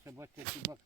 कसं बसते ती बघ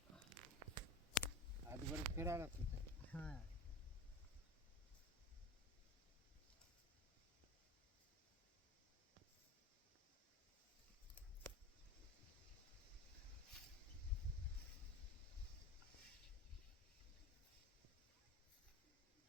आधी बरं फिरायला लागतं हा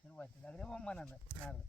फिरवायचं लागले बा मनानं नारळ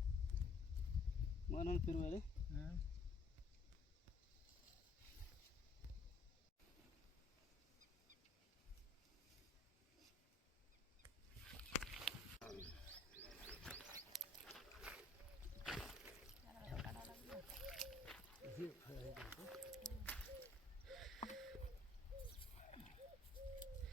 म्हणून फिरवायला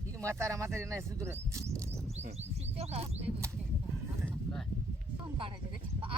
ही म्हातारा म्हातारी नाही सुधरत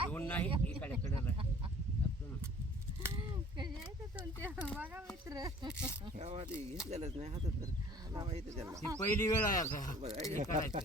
दोन नाही इकडे कडे कसे आहे ते तुमचे बघा मित्र गावात घेतलेलंच नाही हातात तर. त्याला. ही पहिली वेळ आहे आता. हे करायचं.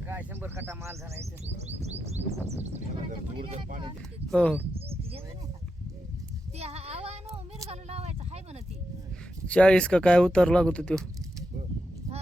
काय? शंभर कटा माल झाला हो. ते आव्हान मिरगाला लावायचं. हाय म्हणत ती. चाळीस का काय उतार लागत हा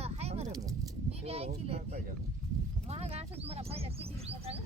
होता गं.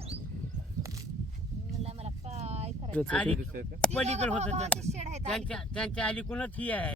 म्हणलं मला काय करायचं? आली पलीकडे होतं त्यांचं. शेड आहे त्यांच्या त्यांच्या अलीकडूनच ही आहे.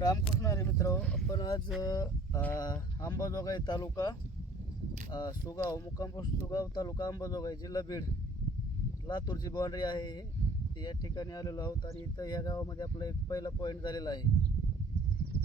रामकृष्ण अरे मित्र आपण आज अंबाजोगाई तालुका सुगाव मुक्काम सुगाव तालुका अंबाजोगाई जिल्हा बीड लातूरची बाउंड्री आहे ही. या ठिकाणी आलेलो आहोत आणि इथं ह्या गावामध्ये आपला एक पहिला पॉईंट झालेला आहे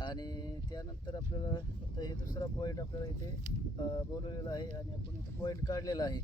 आणि त्यानंतर आपल्याला आता हे दुसरा पॉईंट आपल्याला इथे बोलवलेला आहे आणि आपण इथं पॉईंट काढलेला आहे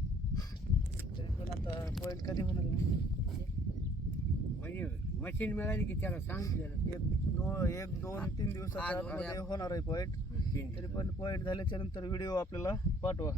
तरी पण आता पॉईंट कधी होणार आहे? मशीन मिळाली की त्याला सांगितलेलं एक दो एक दोन तीन दिवसाच्या आज आतमध्ये उद्या. होणार आहे पॉईंट तीन तरी पण पॉईंट झाल्याच्यानंतर व्हिडिओ आपल्याला पाठवा.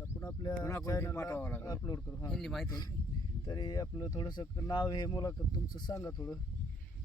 आपण आपल्या पुन्हा कोणती पाठवावं चॅनलला लागेल? अपलोड करू हा. ह्यांनी माहिती आहे तरी आपलं थोडंसं नाव हे मुलाखत तुमचं सांगा थोडं.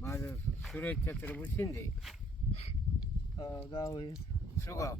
माझं सुरेश छत्रपती शिंदे. अं, गाव हे सुगाव.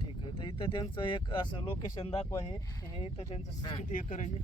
ठीक आहे. तर इथं त्यांचं एक असं लोकेशन दाखवा हे. हे इथं त्यांचं हा. किती एकर आहे?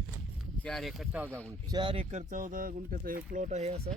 चार एकर चौदा गुंठे. चार एकर चौदा गुंठ्याचा हे प्लॉट आहे असं.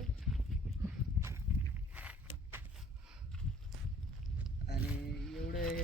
आणि एवढ्या हे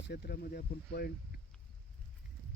क्षेत्रामध्ये आपण पॉईंट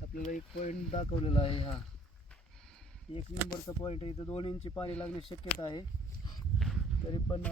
आपल्याला एक पॉईंट दाखवलेला आहे हा. एक नंबरचा पॉईंट आहे इथं दोन इंची पाणी लागण्याची शक्यता आहे. तरी पण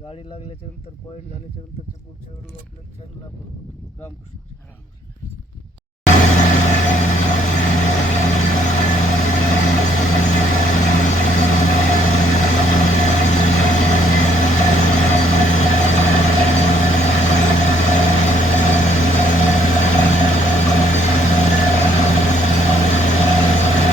गाडी लागल्याच्या नंतर पॉईंट झाल्याच्या नंतरचे पुढच्या व्हिडिओ आपल्या चॅनलला आपण रामकृष्ण.